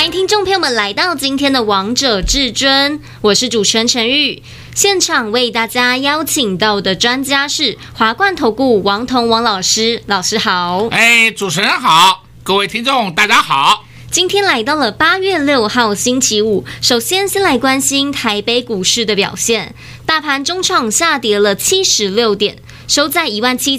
欢迎听众朋友们来到今天的《王者至尊》，我是主持人陈玉。现场为大家邀请到的专家是华冠投顾王彤王老师，老师好。哎，主持人好，各位听众大家好。今天来到了八月六号星期五，首先先来关心台北股市的表现。大盘中场下跌了七十六点，收在一万七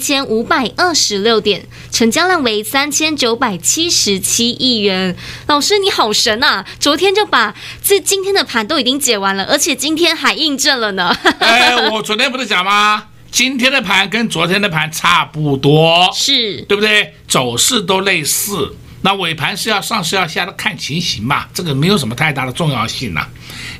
千五百二十六点，成交量为三千九百七十七亿元。老师你好神啊！昨天就把这今天的盘都已经解完了，而且今天还印证了呢。哎，我昨天不是讲吗？今天的盘跟昨天的盘差不多，是对不对？走势都类似。那尾盘是要上是要下的看情形嘛，这个没有什么太大的重要性呐、啊。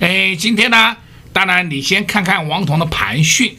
哎，今天呢，当然你先看看王彤的盘讯，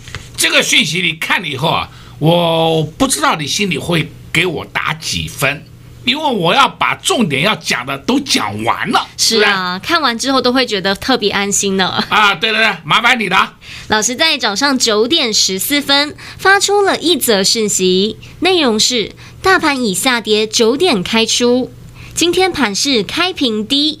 这个讯息你看了以后啊，我不知道你心里会给我打几分，因为我要把重点要讲的都讲完了。是啊，看完之后都会觉得特别安心呢。啊，对对对，麻烦你了。老师在早上九点十四分发出了一则讯息，内容是。大盘已下跌九点开出，今天盘是开平低，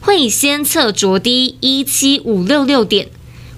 会先测着低一七五六六点，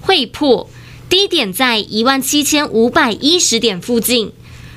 会破低点在一万七千五百一十点附近，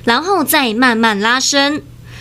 然后再慢慢拉升。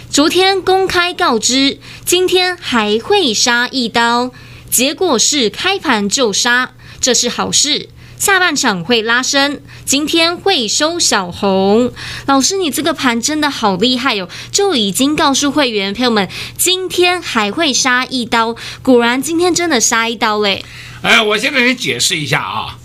昨天公开告知，今天还会杀一刀，结果是开盘就杀，这是好事。下半场会拉升，今天会收小红。老师，你这个盘真的好厉害哟！就已经告诉会员朋友们，今天还会杀一刀。果然，今天真的杀一刀嘞！哎，我现在先解释一下啊。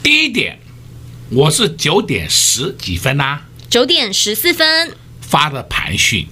第一点，我是九点十几分呐、啊？九点十四分发的盘讯。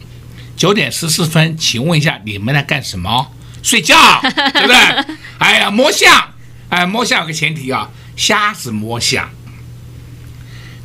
九点十四分，请问一下，你们在干什么？睡觉，对不对？哎呀，摸象，哎，摸象有个前提啊。瞎子摸象。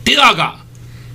第二个，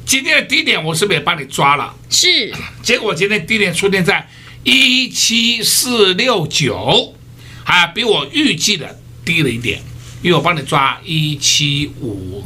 今天的低点我是不是也帮你抓了？是。结果今天低点出现在一七四六九，还比我预计的低了一点，因为我帮你抓一七五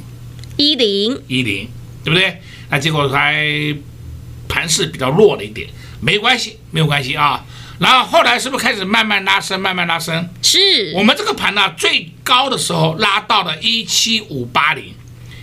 一零一零，对不对？那结果还盘势比较弱了一点，没关系，没有关系啊。然后后来是不是开始慢慢拉升，慢慢拉升？是我们这个盘呢，最高的时候拉到了一七五八零，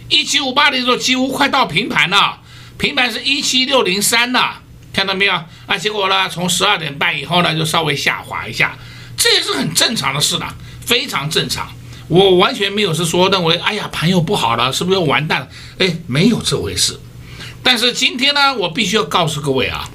一七五八零的时候几乎快到平盘了，平盘是一七六零三了，看到没有？啊，结果呢，从十二点半以后呢，就稍微下滑一下，这也是很正常的事了，非常正常。我完全没有是说认为，哎呀，盘又不好了，是不是又完蛋了？哎，没有这回事。但是今天呢，我必须要告诉各位啊，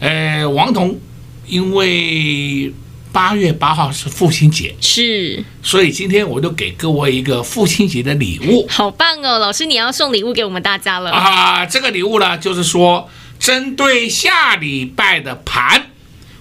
呃，王彤。因为八月八号是父亲节，是，所以今天我就给各位一个父亲节的礼物。好棒哦，老师，你要送礼物给我们大家了啊！这个礼物呢，就是说针对下礼拜的盘，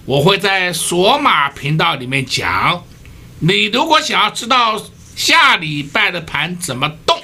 我会在索马频道里面讲。你如果想要知道下礼拜的盘怎么动，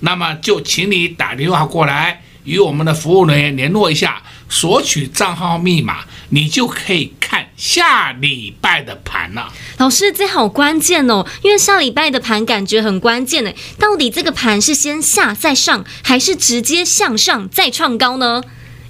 那么就请你打电话过来，与我们的服务人员联络一下。索取账号密码，你就可以看下礼拜的盘了。老师，这好关键哦，因为下礼拜的盘感觉很关键呢。到底这个盘是先下再上，还是直接向上再创高呢？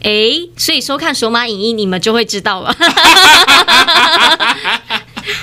诶，所以收看索马影音，你们就会知道了，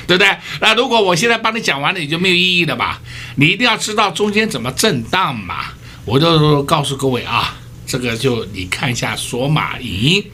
对不对？那如果我现在帮你讲完了，也就没有意义了吧？你一定要知道中间怎么震荡嘛。我就告诉各位啊。这个就你看一下索马影音，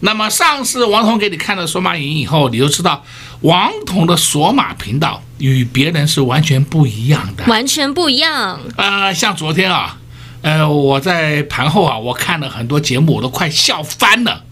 那么上次王彤给你看了索马影音以后，你就知道王彤的索马频道与别人是完全不一样的，完全不一样。呃，像昨天啊，呃，我在盘后啊，我看了很多节目，我都快笑翻了。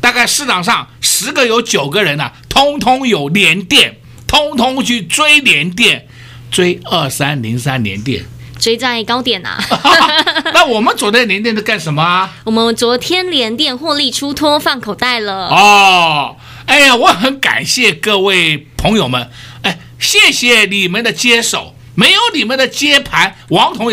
大概市场上十个有九个人呢、啊，通通有连电，通通去追联电，追二三零三联电。追在高点呐、啊，那我们昨天联电在干什么啊？我们昨天联电获利出脱放口袋了。哦，哎呀，我很感谢各位朋友们，哎，谢谢你们的接手。没有你们的接盘，王彤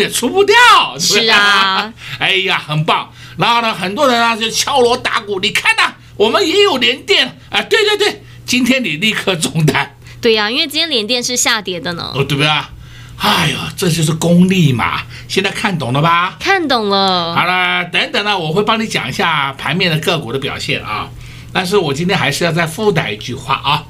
也出不掉。是啊，哎呀，很棒。然后呢，很多人啊就敲锣打鼓，你看呐、啊，我们也有连电啊。对对对，今天你立刻中单。对呀、啊，因为今天连电是下跌的呢。哦，对不对啊？哎呀，这就是功力嘛。现在看懂了吧？看懂了。好了，等等呢，我会帮你讲一下盘面的个股的表现啊。但是我今天还是要再附带一句话啊。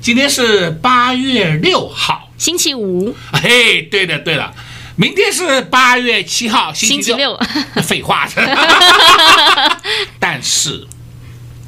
今天是八月六号，星期五。嘿，对的对了，明天是八月七号，星期六。期六废话。但是，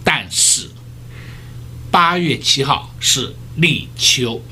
但是，八月七号是立秋。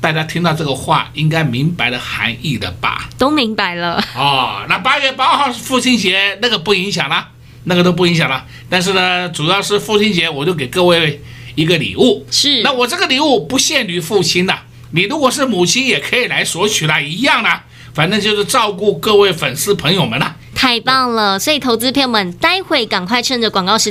大家听到这个话，应该明白了含义的吧？都明白了。哦，那八月八号是父亲节，那个不影响了，那个都不影响了。但是呢，主要是父亲节，我就给各位。一个礼物是，那我这个礼物不限于父亲的，你如果是母亲也可以来索取啦，一样的，反正就是照顾各位粉丝朋友们了。太棒了，所以投资朋友们，待会赶快趁着广告时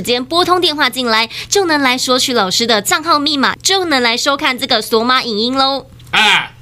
间拨通电话进来，就能来索取老师的账号密码，就能来收看这个索马影音喽。哎，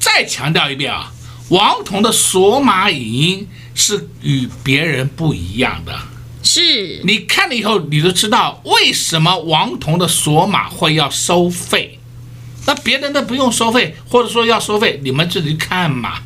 再强调一遍啊，王彤的索马影音是与别人不一样的。是，你看了以后，你就知道为什么王彤的索马会要收费，那别人的不用收费，或者说要收费，你们自己看嘛。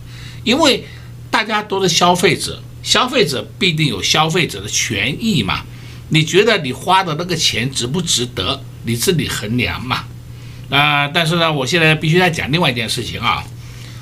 因为大家都是消费者，消费者必定有消费者的权益嘛。你觉得你花的那个钱值不值得，你自己衡量嘛。啊、呃，但是呢，我现在必须再讲另外一件事情啊。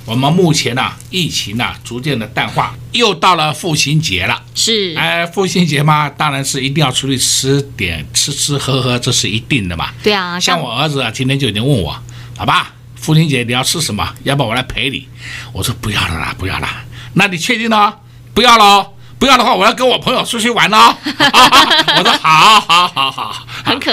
我们目前呢、啊，疫情呢、啊、逐渐的淡化，又到了父亲节了。是，哎，父亲节嘛，当然是一定要出去吃点吃吃喝喝，这是一定的嘛。对啊，像我儿子啊，今天就已经问我，爸爸，父亲节你要吃什么？要不要我来陪你？我说不要了啦，不要了。那你确定呢？不要了，不要的话，我要跟我朋友出去玩喽。我说好，好，好，好，很可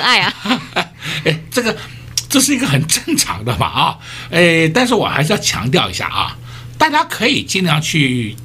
爱啊。哎，这个。这是一个很正常的嘛啊，哎，但是我还是要强调一下啊，大家可以尽量去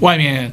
外面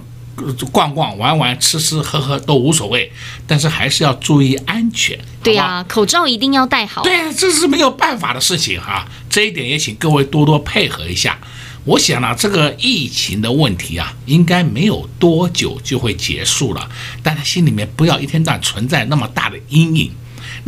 逛逛、玩玩、吃吃喝喝都无所谓，但是还是要注意安全。对呀、啊，口罩一定要戴好。对，这是没有办法的事情哈，这一点也请各位多多配合一下。我想呢，这个疫情的问题啊，应该没有多久就会结束了，大家心里面不要一天到晚存在那么大的阴影。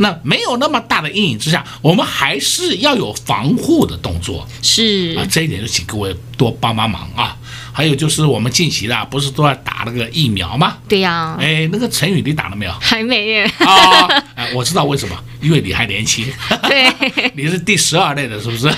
那没有那么大的阴影之下，我们还是要有防护的动作。是啊，这一点就请各位多帮帮忙啊。还有就是我们近期的不是都要打那个疫苗吗？对呀、啊。哎，那个陈宇你打了没有？还没耶。啊、哦哎，我知道为什么，因为你还年轻。对。你是第十二类的，是不是？是。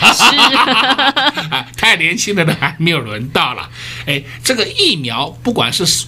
太年轻的都还没有轮到了。哎，这个疫苗不管是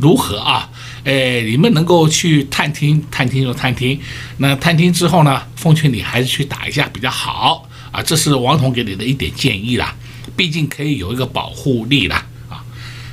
如何啊。哎，你们能够去探听，探听就探听。那探听之后呢，奉劝你还是去打一下比较好啊。这是王彤给你的一点建议啦，毕竟可以有一个保护力啦啊。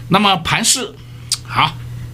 那么盘势，好，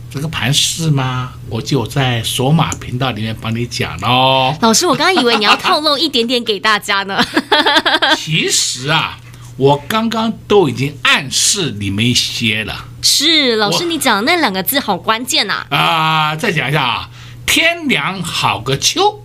这个盘势嘛，我就在索马频道里面帮你讲喽。老师，我刚刚以为你要透露一点点给大家呢。其实啊。我刚刚都已经暗示你们一些了。是老师，你讲的那两个字好关键呐！啊、呃，再讲一下啊，天凉好个秋，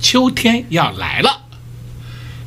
秋天要来了。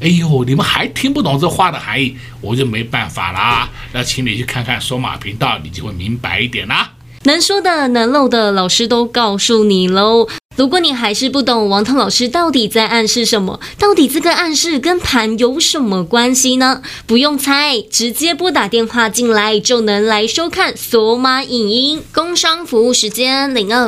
哎呦，你们还听不懂这话的含义，我就没办法啦。那请你去看看索马频道，你就会明白一点啦。能说的、能漏的，老师都告诉你喽。如果你还是不懂王彤老师到底在暗示什么，到底这个暗示跟盘有什么关系呢？不用猜，直接拨打电话进来就能来收看索马影音。工商服务时间零二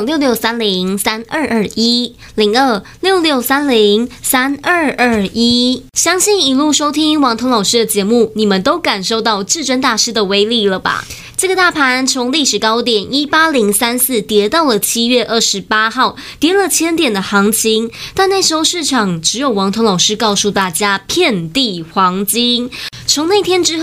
六六三零三二二一零二六六三零三二二一。相信一路收听王彤老师的节目，你们都感受到至尊大师的威力了吧？这个大盘从历史高点一八零三四跌到了七月二十八号，跌了千点的行情，但那时候市场只有王彤老师告诉大家遍地黄金。从那天之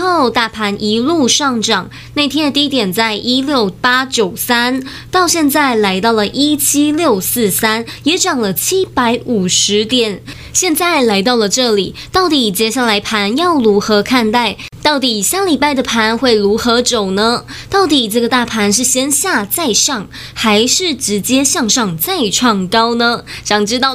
后，大盘一路上涨，那天的低点在一六八九三，到现在来到了一七六四三，也涨了七百五十点。现在来到了这里，到底接下来盘要如何看待？到底下礼拜的盘会如何走呢？到底这个大盘是先下再上，还是直接向上再创高呢？想知道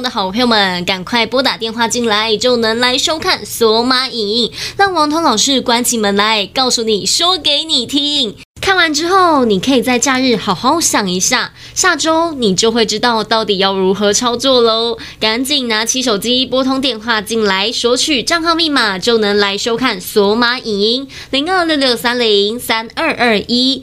的好朋友们，赶快拨打电话进来，就能来收看索马影，让王彤老师关起门来告诉你，说给你听。完之后，你可以在假日好好想一下，下周你就会知道到底要如何操作喽。赶紧拿起手机拨通电话进来，索取账号密码，就能来收看索马影音零二六六三零三二二一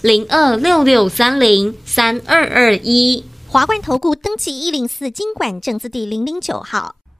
零二六六三零三二二一华冠投顾登记一零四金管证字第零零九号。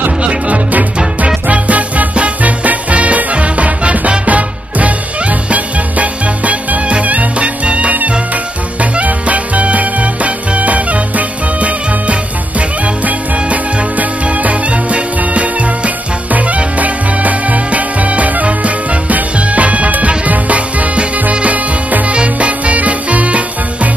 ha, ha.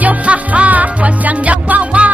哟哈哈，我想要娃娃。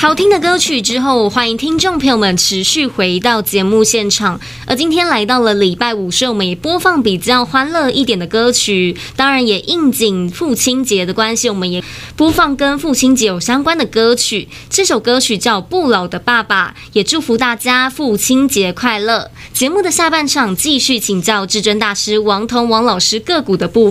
好听的歌曲之后，欢迎听众朋友们持续回到节目现场。而今天来到了礼拜五，所以我们也播放比较欢乐一点的歌曲。当然，也应景父亲节的关系，我们也播放跟父亲节有相关的歌曲。这首歌曲叫《不老的爸爸》，也祝福大家父亲节快乐。节目的下半场继续请教至尊大师王彤王老师个股的部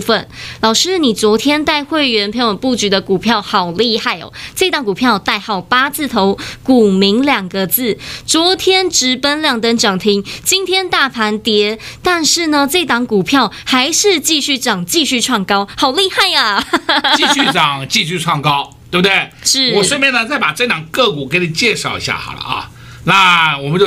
分。老师，你昨天带会员朋友布局的股票好厉害哦！这档股票代号八。字头“股民”两个字。昨天直奔亮灯涨停，今天大盘跌，但是呢，这档股票还是继续涨，继续创高，好厉害呀、啊！继续涨，继续创高，对不对？是。我顺便呢，再把这档个股给你介绍一下好了啊。那我们就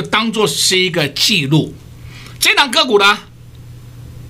当做是一个记录。这档个股呢，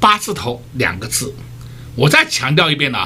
八字头两个字。我再强调一遍呢，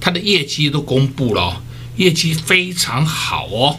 它的业绩都公布了，业绩非常好哦。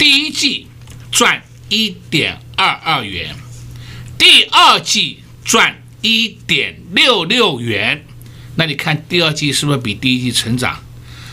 第一季赚一点二二元，第二季赚一点六六元。那你看第二季是不是比第一季成长？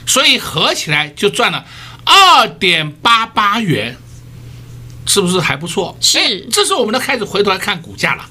所以合起来就赚了二点八八元。是不是还不错？是，这时候我们呢开始回头来看股价了，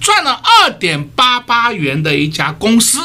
赚了二点八八元的一家公司，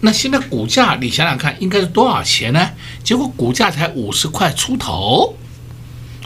那现在股价你想想看，应该是多少钱呢？结果股价才五十块出头，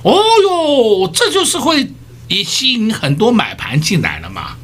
哦哟，这就是会以吸引很多买盘进来了嘛。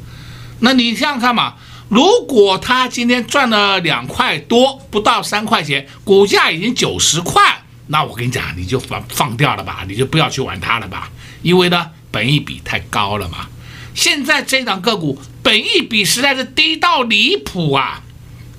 那你想想看嘛，如果他今天赚了两块多，不到三块钱，股价已经九十块。那我跟你讲，你就放放掉了吧，你就不要去玩它了吧，因为呢，本一比太高了嘛。现在这档个股本一比实在是低到离谱啊，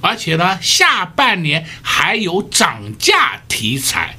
而且呢，下半年还有涨价题材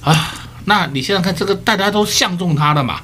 啊。那你现在看这个，大家都相中它的嘛，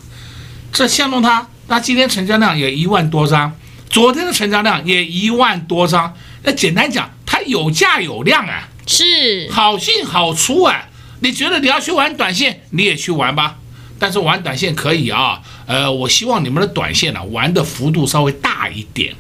这相中它，那今天成交量也一万多张，昨天的成交量也一万多张。那简单讲，它有价有量啊，是好进好出啊。你觉得你要去玩短线，你也去玩吧。但是玩短线可以啊，呃，我希望你们的短线呢、啊、玩的幅度稍微大一点，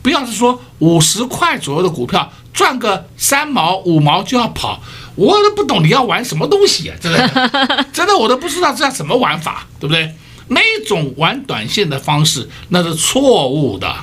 不要是说五十块左右的股票赚个三毛五毛就要跑，我都不懂你要玩什么东西啊，真的，真的我都不知道这叫什么玩法，对不对？那种玩短线的方式那是错误的。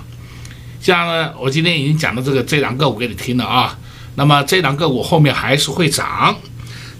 像呢，我今天已经讲了这个这两个我给你听了啊，那么这两个股后面还是会涨。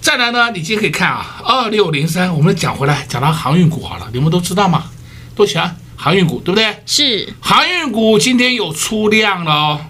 再来呢，你今天可以看啊，二六零三，我们讲回来，讲到航运股好了，你们都知道吗？都喜欢航运股，对不对？是航运股今天有出量了哦，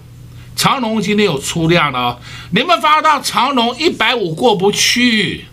长隆今天有出量了哦，你们发到长隆一百五过不去，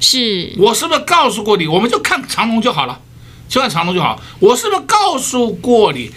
是我是不是告诉过你？我们就看长隆就好了，就看长隆就好。我是不是告诉过你？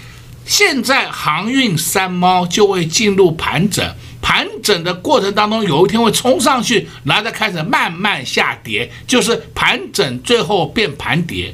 现在航运三猫就会进入盘整。盘整的过程当中，有一天会冲上去，然后再开始慢慢下跌，就是盘整最后变盘跌。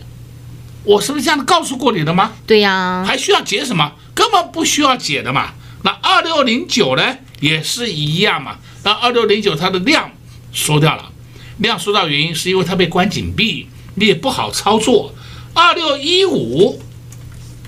我是不是这样告诉过你的吗？对呀，还需要解什么？根本不需要解的嘛。那二六零九呢，也是一样嘛。那二六零九它的量缩掉了，量缩掉原因是因为它被关紧闭，你也不好操作。二六一五，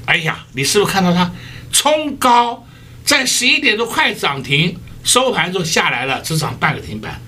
哎呀，你是不是看到它冲高，在十一点都快涨停？收盘之后下来了，只涨半个停板，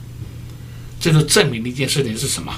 这就证明了一件事情是什么？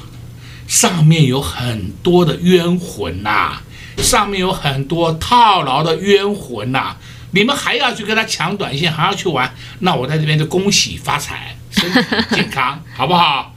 上面有很多的冤魂呐、上面有很多套牢的冤魂呐、你们还要去跟他抢短线，还要去玩，那我在这边就恭喜发财，身体健康，好不好？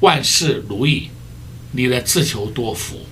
万事如意，你的自求多福。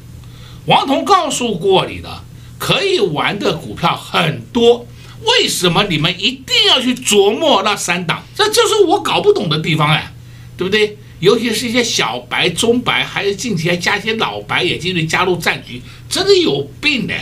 王彤告诉过你的，可以玩的股票很多。为什么你们一定要去琢磨那三档？这就是我搞不懂的地方哎，对不对？尤其是一些小白、中白，还有近期还加一些老白也进去加入战局，真的有病呢。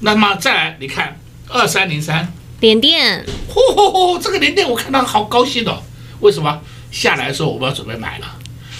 那么再来，你看二三零三联电，嚯嚯嚯，这个联电我看到好高兴哦。为什么？下来的时候我们要准备买了。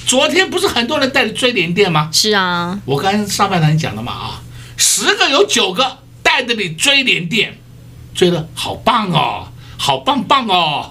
昨天不是很多人带着追连电吗？是啊，我刚上半场讲了嘛啊，十个有九个带着你追连电。追的好棒哦，好棒棒哦，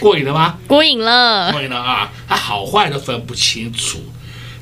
过瘾了吗？过瘾了，过瘾了啊！它好坏都分不清楚。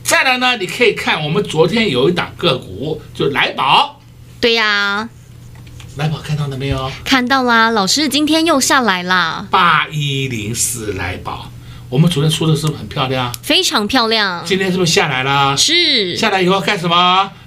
再来呢，你可以看我们昨天有一档个股，就来宝。对呀、啊，来宝看到了没有？看到啦，老师今天又下来啦。八一零四来宝。我们昨天出的是不是很漂亮？非常漂亮。今天是不是下来啦？是。下来以后要干什么？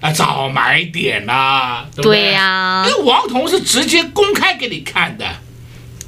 啊，找买点啦，对不对？对呀、啊。因为王彤是直接公开给你看的，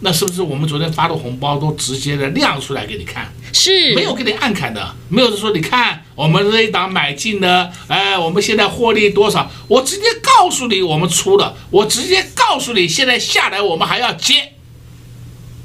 那是不是我们昨天发的红包都直接的亮出来给你看？是。没有给你暗砍的，没有说你看我们这一档买进的，哎，我们现在获利多少？我直接告诉你我们出了，我直接告诉你现在下来我们还要接。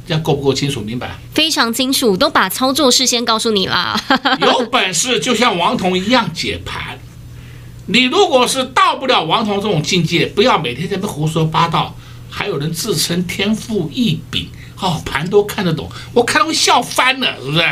这样够不够清楚明白？非常清楚，都把操作事先告诉你啦。有本事就像王彤一样解盘。你如果是到不了王彤这种境界，不要每天在那胡说八道。还有人自称天赋异禀，哦，盘都看得懂，我看到笑翻了，是不是？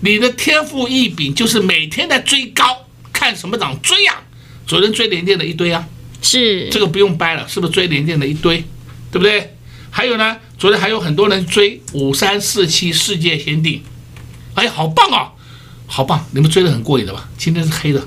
你的天赋异禀就是每天在追高，看什么涨追啊？昨天追联电的一堆啊，是这个不用掰了，是不是追联电的一堆，对不对？还有呢，昨天还有很多人追五三四七世界先进，哎，好棒啊，好棒！你们追的很过瘾的吧？今天是黑的。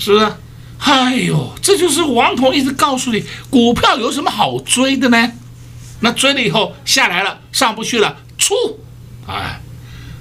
是不是？哎呦，这就是王彤一直告诉你，股票有什么好追的呢？那追了以后下来了，上不去了，出，哎，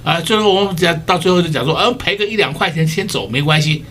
啊，最后我们讲到最后就讲说，嗯，赔个一两块钱先走没关系，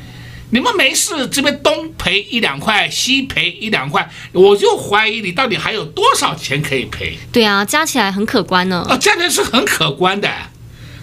你们没事，这边东赔一两块，西赔一两块，我就怀疑你到底还有多少钱可以赔？对啊，加起来很可观呢。啊，加起来是很可观的。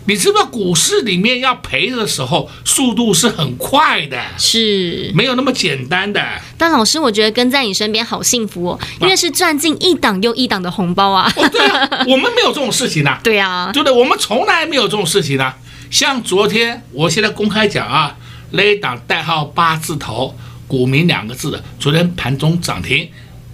你知不知道股市里面要赔的时候，速度是很快的，是没有那么简单的。但老师，我觉得跟在你身边好幸福哦，因为是赚进一档又一档的红包啊。哦，对啊，我们没有这种事情呐。对啊，对不对？我们从来没有这种事情呐。像昨天，我现在公开讲啊，那一档代号八字头，股民两个字的，昨天盘中涨停，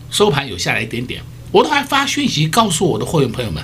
收盘有下来一点点，我都还发讯息告诉我的会员朋友们。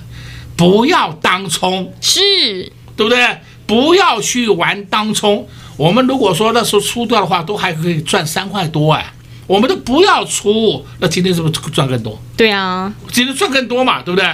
不要当冲，是对不对？不要去玩当冲。我们如果说那时候出掉的话，都还可以赚三块多哎。我们都不要出，那今天是不是赚更多？对啊，今天赚更多嘛，对不对？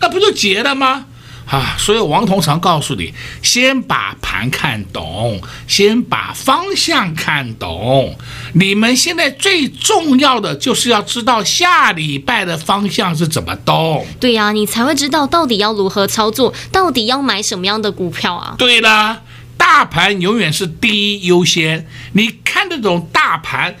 那不就结了吗？啊，所以王同常告诉你，先把盘看懂，先把方向看懂。你们现在最重要的就是要知道下礼拜的方向是怎么动。对呀，你才会知道到底要如何操作，到底要买什么样的股票啊？对了。大盘永远是第一优先，你看得懂大盘，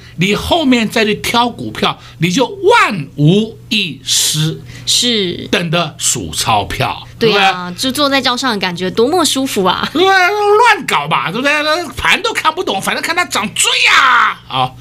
你后面再去挑股票，你就万无一失，是等着数钞票，对啊，就坐在轿上的感觉多么舒服啊！对，乱搞吧，对不对？盘都看不懂，反正看它涨追啊！啊，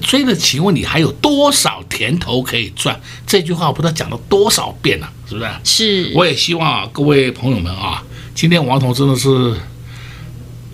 追了，请问你还有多少甜头可以赚？这句话我不知道讲了多少遍了，是不是？是，我也希望啊，各位朋友们啊，今天王彤真的是。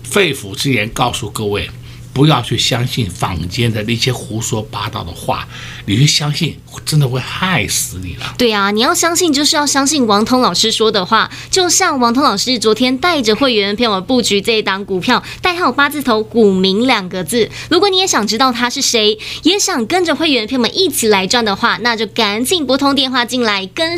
肺腑之言，告诉各位。不要去相信坊间的那些胡说八道的话，你去相信，真的会害死你了。对啊，你要相信，就是要相信王通老师说的话。就像王通老师昨天带着会员骗我布局这一档股票，代号八字头“股民”两个字。如果你也想知道他是谁，也想跟着会员骗我们一起来赚的话，那就赶紧拨通电话进来，跟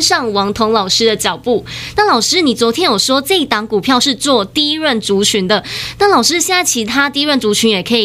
上王通老师的脚步。那老师，你昨天有说这一档股票是做低润族群的，那老师现在其他低润族群也可以。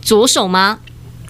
着手吗？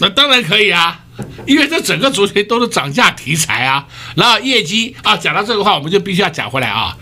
那当然可以啊，因为这整个族群都是涨价题材啊。然后业绩啊，讲到这个话，我们就必须要讲回来啊。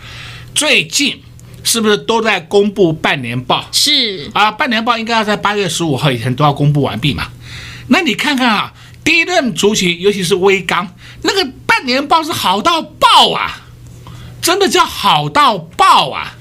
最近是不是都在公布半年报？是啊，半年报应该要在八月十五号以前都要公布完毕嘛。那你看看啊，第一任族群，尤其是威刚，那个半年报是好到爆啊，真的叫好到爆啊。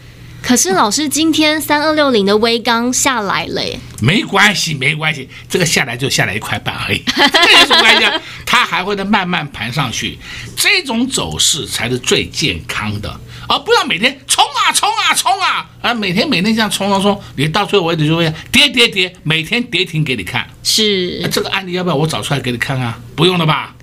可是老师，今天三二六零的微刚下来了耶。没关系，没关系，这个下来就下来一块半而已，这有什么关系？它还会再慢慢盘上去，这种走势才是最健康的，而不要每天冲啊冲啊冲啊啊！每天每天这样冲冲冲，你到最后为止就会跌跌跌，每天跌停给你看。是，这个案例要不要我找出来给你看看？不用了吧？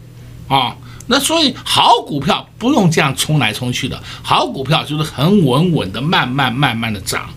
啊、哦。那所以好股票不用这样冲来冲去的，好股票就是很稳稳的，慢慢慢慢的涨。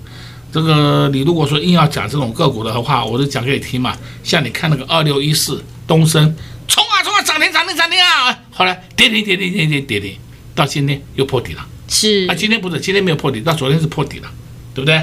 这个你如果说硬要讲这种个股的话，我就讲给你听嘛。像你看那个二六一四东升，冲啊冲啊，涨停涨停涨停啊！后来跌停跌停跌停跌停，到今天又破底了。是啊，今天不是，今天没有破底，到昨天是破底了，对不对？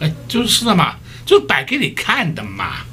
哎，就是的嘛，就摆给你看的嘛。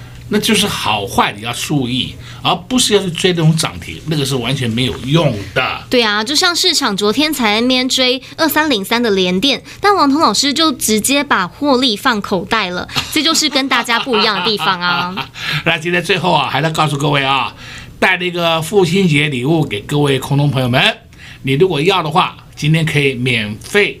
那就是好坏你要注意，而不是要去追那种涨停，那个是完全没有用的。对啊，就像市场昨天才在那边追二三零三的连电，但王彤老师就直接把获利放口袋了，这就是跟大家不一样的地方啊。那今天最后啊，还要告诉各位啊，带了一个父亲节礼物给各位空中朋友们，你如果要的话，今天可以免费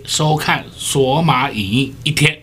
收看索马影音一天。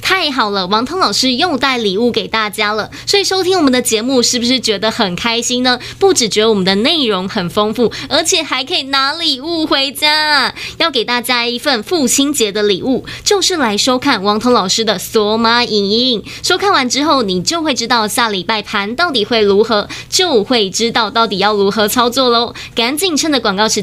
太好了，王通老师又带礼物给大家了，所以收听我们的节目是不是觉得很开心呢？不只觉得我们的内容很丰富，而且还可以拿礼物回家。要给大家一份父亲节的礼物，就是来收看王通老师的索马影音。收看完之后，你就会知道下礼拜盘到底会如何，就会知道到底要如何操作喽。赶紧趁着广告时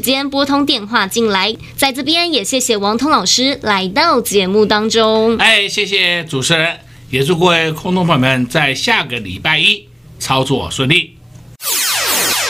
间拨通电话进来，在这边也谢谢王通老师来到节目当中。哎，谢谢。主持人，也祝各位空洞朋友们在下个礼拜一操作顺利。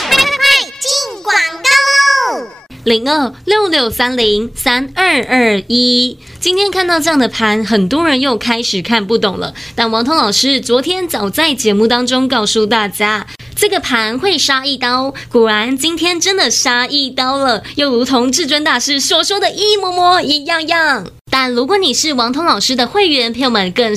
快快快，进广告喽！零二六六三零三二二一。今天看到这样的盘，很多人又开始看不懂了。但王通老师昨天早在节目当中告诉大家，这个盘会杀一刀。果然，今天真的杀一刀了，又如同至尊大师所说的一模模一样样。但如果你是王通老师的会员，朋友们更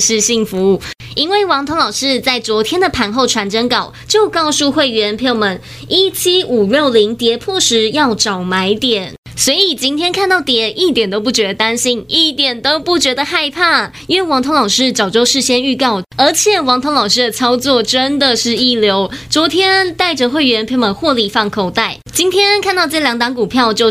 是幸福，因为王通老师在昨天的盘后传真稿就告诉会员朋友们，一七五六零跌破时要找买点。所以今天看到跌，一点都不觉得担心，一点都不觉得害怕，因为王通老师早就事先预告，而且王通老师的操作真的是一流。昨天带着会员朋友们获利放口袋，今天看到这两档股票就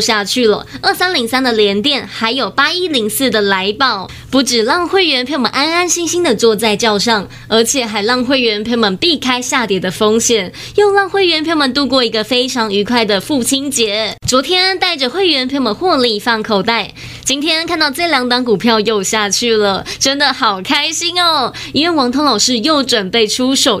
下去了，二三零三的联电，还有八一零四的来宝，不止让会员朋友们安安心心的坐在轿上，而且还让会员朋友们避开下跌的风险，又让会员朋友们度过一个非常愉快的父亲节。昨天带着会员。朋友们获利放口袋，今天看到这两档股票又下去了，真的好开心哦！因为王通老师又准备出手，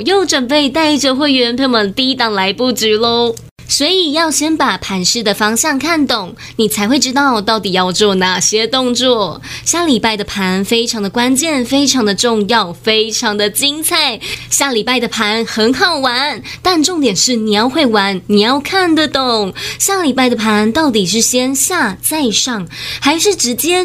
又准备带着会员朋友们低档来布局喽。所以要先把盘势的方向看懂，你才会知道到底要做哪些动作。下礼拜的盘非常的关键，非常的重要，非常的精彩。下礼拜的盘很好玩，但重点是你要会玩，你要看得懂。下礼拜的盘到底是先下再上，还是直接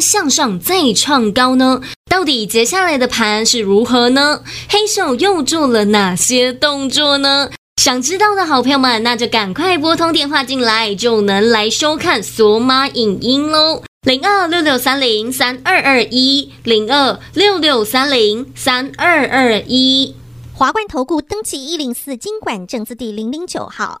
向上再创高呢？到底接下来的盘是如何呢？黑手又做了哪些动作呢？想知道的好朋友们，那就赶快拨通电话进来，就能来收看索马影音喽。零二六六三零三二二一，零二六六三零三二二一。华冠投顾登记一零四金管证字第零零九号。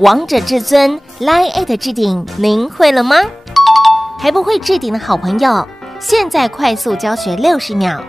王者至尊 Line@ at 置顶，您会了吗？还不会置顶的好朋友，现在快速教学六十秒。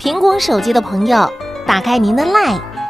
苹果手机的朋友，打开您的 Line。